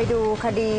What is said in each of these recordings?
ไปดูคดี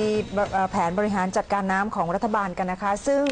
แผนบริหารจัดการน้ำของรัฐบาลกันนะคะ ซึ่ง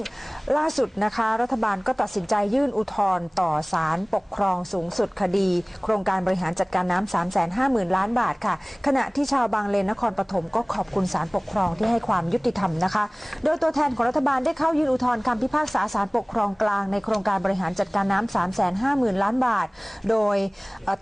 ล่าสุดนะคะรัฐบาลก็ตัดสินใจยื่นอุทธรณ์ต่อศาลปกครองสูงสุดคดี โครงการบริหารจัดการน้ำ3 5 0 0 0 0 ล้านบาทค่ะ ขณะที่ชาวบางเลนนครปฐมก็ขอบคุณศาลปกครองที่ให้ความยุติธรรมนะคะ โดยตัวแทนของรัฐบาลได้เข้ายื่นอุทธรณ์คำพิพากษาศาลปกครองกลางในโครงการบริหารจัดการน้ำ3 5 0 0 0 0 ล้านบาท โดย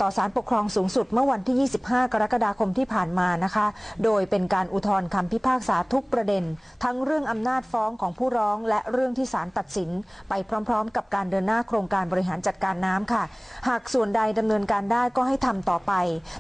ต่อศาลปกครองสูงสุดเมื่อวันที่ 25 กรกฎาคมที่ผ่านมานะคะ โดยเป็นการอุทธรณ์คำพิพากษาทุกประเด็น ทั้งเรื่องอำนาจฟ้องของผู้ร้อง และเรื่องที่ศาลตัดสิน ไปพร้อมๆ กับการเดินหน้าโครงการบริหารจัดการน้ำค่ะ หากส่วนใดดำเนินการได้ก็ให้ทำต่อไป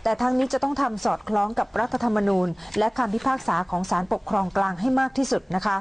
แต่ทั้งนี้จะต้องทำสอดคล้องกับรัฐธรรมนูญ และคำพิพากษาของศาลปกครองกลางให้มากที่สุดนะคะ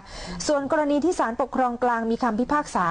ส่วนกรณีที่ศาลปกครองกลางมีคำพิพากษา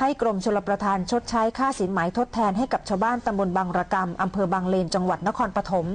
ให้กรมชลประทานชดใช้ค่าสินไหมทดแทนให้กับชาวบ้านตำบลบางระกรรมอำเภอบางเลนจังหวัดนครปฐม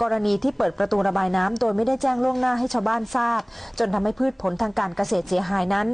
กรณีที่เปิดประตูระบายน้ำโดยไม่ได้แจ้งล่วงหน้าให้ชาวบ้านทราบ จนทำให้พืชผลทางการเกษตรเสียหายนั้น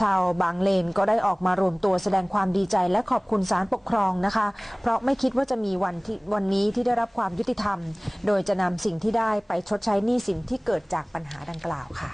ชาวบางเลนก็ได้ออกมารวมตัวแสดงความดีใจและขอบคุณศาลปกครองนะคะ เพราะไม่คิดว่าจะมีวันที่วันนี้ที่ได้รับความยุติธรรม โดยจะนำสิ่งที่ได้ไปชดใช้หนี้สินที่เกิดจากปัญหาดังกล่าวค่ะ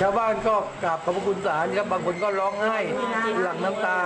ชาวบ้านก็กราบขอบพระคุณศาลครับบางคนก็ร้องไห้หลั่งน้ำตา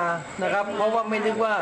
นะครับ เพราะว่าไม่นึกว่า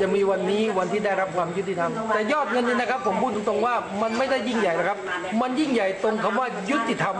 จะมีวันนี้วันที่ได้รับความยุติธรรม แต่ยอดเงินนี่นะครับ ผมพูดตรงๆว่ามันไม่ได้ยิ่งใหญ่นะครับ มันยิ่งใหญ่ตรงคำว่ายุติธรรม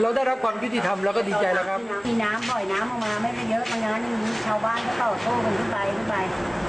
เราได้รับความยุติธรรมเราก็ดีใจแล้วครับมีน้ำบ่อยน้ำออกมาไม่ได้เยอะบางงานอย่างนี้ชาวบ้านก็ต่อโต้กันขึ้นไปขึ้นไป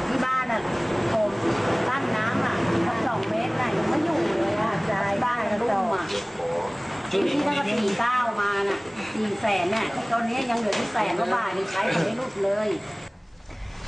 ที่บ้านอะผมตั้นน้ำอะสักสองเมตรน่ะยังไม่อยู่เลยอะบ้านรุ่มอะที่ที่ถ้าก็สี่เก้า มาน่ะสี่แสนเนี่ยตอนนี้ยังเหลือที่แสนกว่าบาทนี่ใช้ไม่หลุดเลย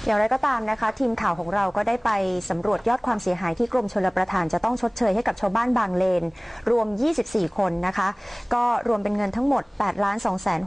อย่างไรก็ตามนะคะ ทีมข่าวของเราก็ได้ไปสำรวจยอดความเสียหายที่กรมชลประทานจะต้องชดเชยให้กับชาวบ้านบางเลน รวม 24 คนนะคะ ก็รวมเป็นเงินทั้งหมด 8 2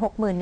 6 1 2 1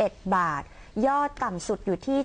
1 บาท ยอดต่ำสุดอยู่ที่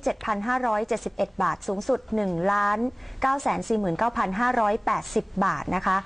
7,571 บาท สูงสุด 1,949,580 บาทนะคะ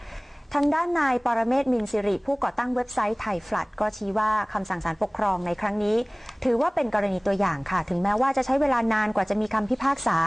ทางด้านนายปรเมศมินสิริ ผู้ก่อตั้งเว็บไซต์ไทยฟลัดก็ชี้ว่าคำสั่งศาลปกครองในครั้งนี้ ถือว่าเป็นกรณีตัวอย่างค่ะ ถึงแม้ว่าจะใช้เวลานานกว่าจะมีคำพิพากษา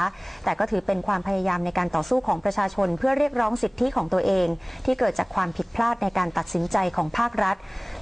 แต่ก็ถือเป็นความพยายามในการต่อสู้ของประชาชน เพื่อเรียกร้องสิทธิของตัวเอง ที่เกิดจากความผิดพลาดในการตัดสินใจของภาครัฐ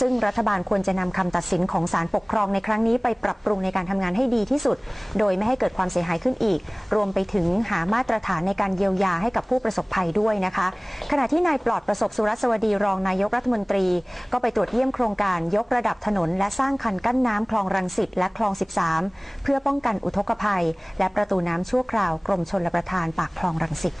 ซึ่งรัฐบาลควรจะนำคำตัดสินของศาลปกครองในครั้งนี้ไปปรับปรุงในการทำงานให้ดีที่สุด โดยไม่ให้เกิดความเสียหายขึ้นอีก รวมไปถึงหามาตรฐานในการเยียวยาให้กับผู้ประสบภัยด้วยนะคะ ขณะที่นายปลอดประสบสุรสวดีรองนายกรัฐมนตรี ก็ไปตรวจเยี่ยมโครงการยกระดับถนน และสร้างคันกั้นน้ำคลองรังสิตและคลอง 13 เพื่อป้องกันอุทกภัย และประตูน้ำชั่วคราวกรมชลประทานปากคลองรังสิตค่ะ